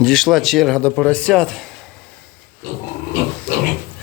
Дійшла черга до поросят.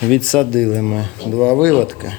Відсадили ми два виводки.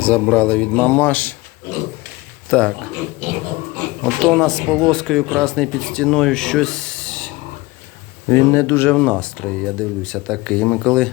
Забрали від мамаш. Так. Ото у нас з полоскою красний під стіною щось. Він не дуже в настрої, я дивлюся такий. Ми коли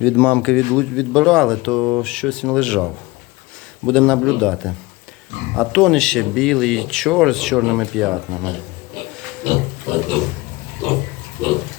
від мамки відбирали, то щось він лежав. Будемо наблюдати. А тон ще білий, чор з чорними п'ятнами.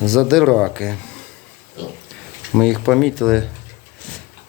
Задираки. Ми їх помітили,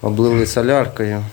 облили соляркою.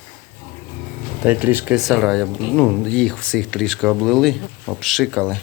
Та й трішки сарая. Ну, їх всіх трішки облили, обшикали.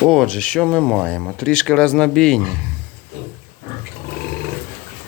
Отже, що ми маємо? Трішки разнобійні.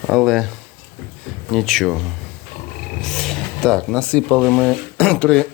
Але нічого. Так, насипали ми 3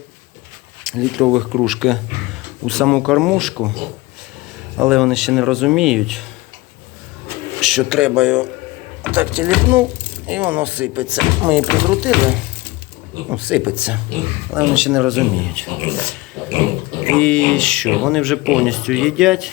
літрових кружки у саму кормушку, але вони ще не розуміють, що треба його так тіліпнув і воно сипеться. Ми її прикрутили, ну, сипеться, але вони ще не розуміють. І що? Вони вже повністю їдять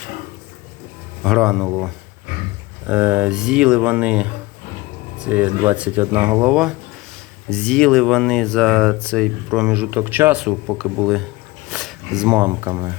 гранулу. Е, З'їли вони, це 21 голова. З'їли вони за цей проміжуток часу, поки були з мамками.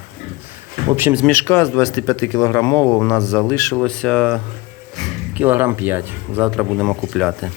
В общем, з мішка з 25 кілограмового у нас залишилося кілограм 5. Завтра будемо купляти.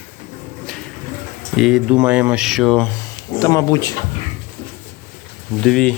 І думаємо, що та, мабуть, дві,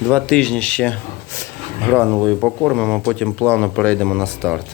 два тижні ще гранулою покормимо, а потім плавно перейдемо на старт.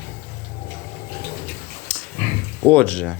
Отже,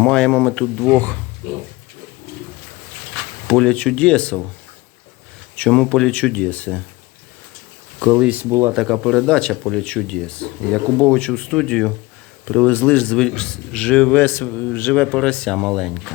маємо ми тут двох поля чудесів. Чому поле чудеси? Колись була така передача Поле чудес. Якубовичу в студію привезли живе, живе порося маленьке.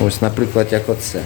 Ось, наприклад, як оце.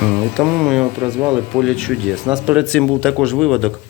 І тому ми його прозвали Поле чудес. У нас перед цим був також виводок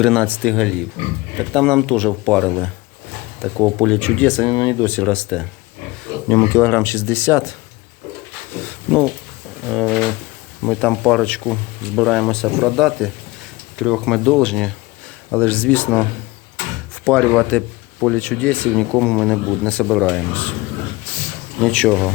13 голів. Так там нам теж впарили такого поля чудес, він і досі росте. В ньому кілограм 60. Ну, е, ми там парочку збираємося продати. Трьох ми должні. Але ж, звісно, впарювати поле чудесів нікому ми не будемо, не собираємось. Нічого.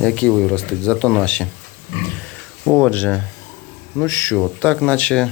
Які виростуть, зато наші. Отже, ну що, так наче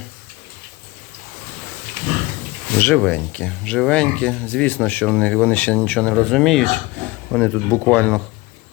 живенькі. Живенькі. Звісно, що вони, ще нічого не розуміють. Вони тут буквально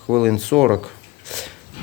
хвилин 40.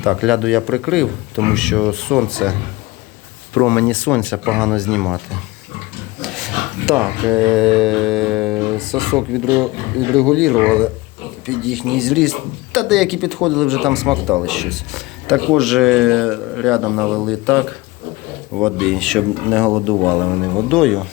Так, ляду я прикрив, тому що сонце, промені сонця погано знімати. Так, е- сосок відрегулювали під їхній зріст. Та деякі підходили, вже там смактали щось. Також е, рядом налили так води, щоб не голодували вони водою.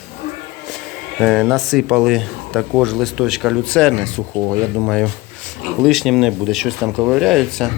Е, Насипали також листочка люцерни сухого. Я думаю, лишнім не буде. Щось там ковиряються.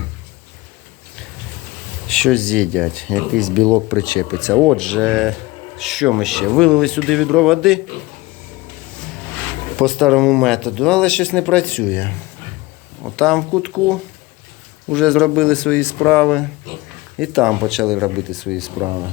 Щось з'їдять, якийсь білок причепиться. Отже, що ми ще? Вилили сюди відро води по старому методу, але щось не працює. Отам в кутку вже зробили свої справи. І там почали робити свої справи.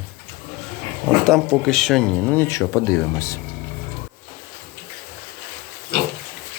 От там поки що ні. Ну нічого, подивимось.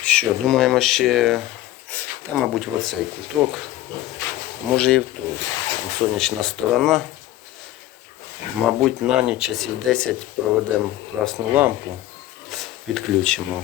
Що, думаємо ще, та, мабуть, в оцей куток. Може і в тут. Сонячна сторона. Мабуть, на ніч часів 10 проведемо красну лампу, підключимо.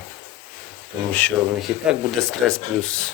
Тому що в них і так буде стрес, плюс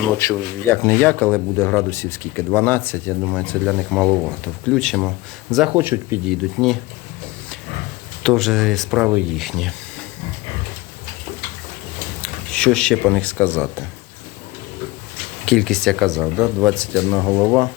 ночі як не як, але буде градусів скільки? 12. Я думаю, це для них маловато. Включимо. Захочуть, підійдуть, ні. То вже справи їхні. Що ще по них сказати? Кількість я казав, да? 21 голова.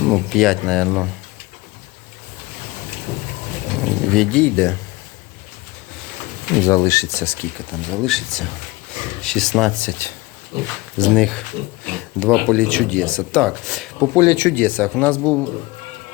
Ну, 5, мабуть. Відійде. Ну, залишиться скільки там залишиться? 16. З них два полі чудеса. Так, по полі чудесах у нас був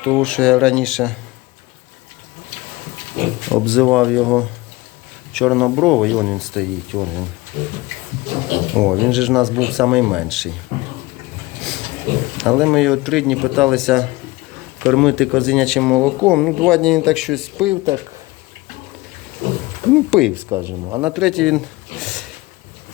того, що я раніше обзивав його чорнобровий, он він стоїть, он він. О, він же ж у нас був найменший. Але ми його три дні питалися кормити козинячим молоком. Ну, два дні він так щось пив, так. Ну, пив, скажімо. А на третій він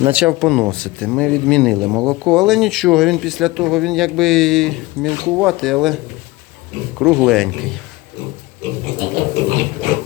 почав поносити. Ми відмінили молоко, але нічого, він після того він якби і мілкуватий, але кругленький.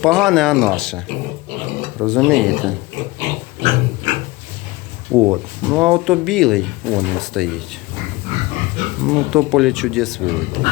Погане, а наше. Розумієте? От. Ну а ото білий, вон стоїть. Ну, то поле чудес велике.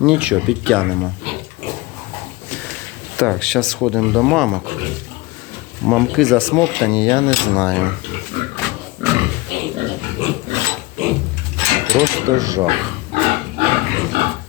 Нічого, підтягнемо. Так, зараз сходимо до мамок. Мамки засмоктані, я не знаю. Просто жах.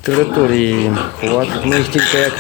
Території хватить. Ми їх тільки як.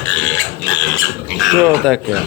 Що таке?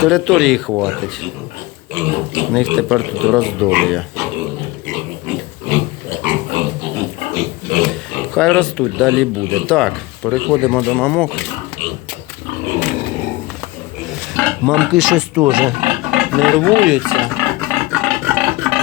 Території хватить. У них тепер тут роздолія. Хай ростуть, далі буде. Так, переходимо до мамок. Мамки щось теж нервуються.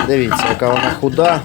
Дивіться, яка вона худа.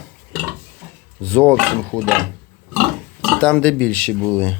Зовсім худа. Там, де більші були.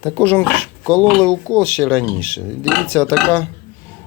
Також кололи укол ще раніше. Дивіться, така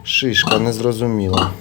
шишка незрозуміла.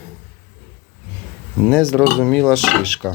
Незрозуміла шишка.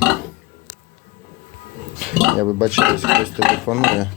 Я вибачаюсь, хтось телефонує.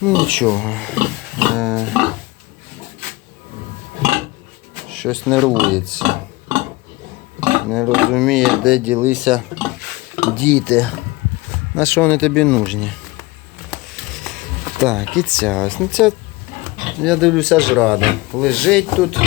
Ну нічого. Е, Щось нервується. Не розуміє, де ділися діти. На що вони тобі нужні? Так, і ця ось. Ну ця, я дивлюся, ж рада. Лежить тут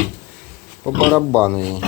по барабану їй.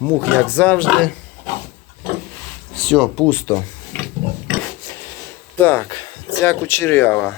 Мух, як завжди. Все, пусто. Так, ця кучерява.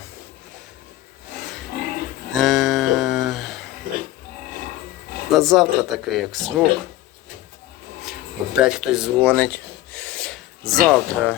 На завтра таке як срок. Опять хтось дзвонить. Завтра.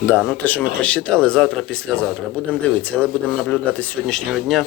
Да, ну те, що ми посчитали, завтра, післязавтра. Будемо дивитися, але будемо наблюдати з сьогоднішнього дня.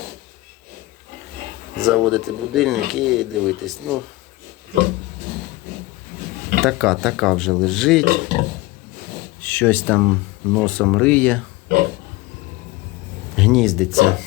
Заводити будильник і дивитись. Ну, така, така вже лежить. Щось там носом риє. Гніздиться.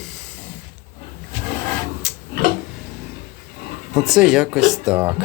Оце якось так.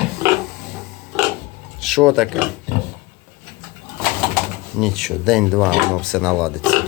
Що таке? Нічого, день-два воно все наладиться.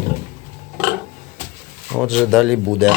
Отже, далі буде.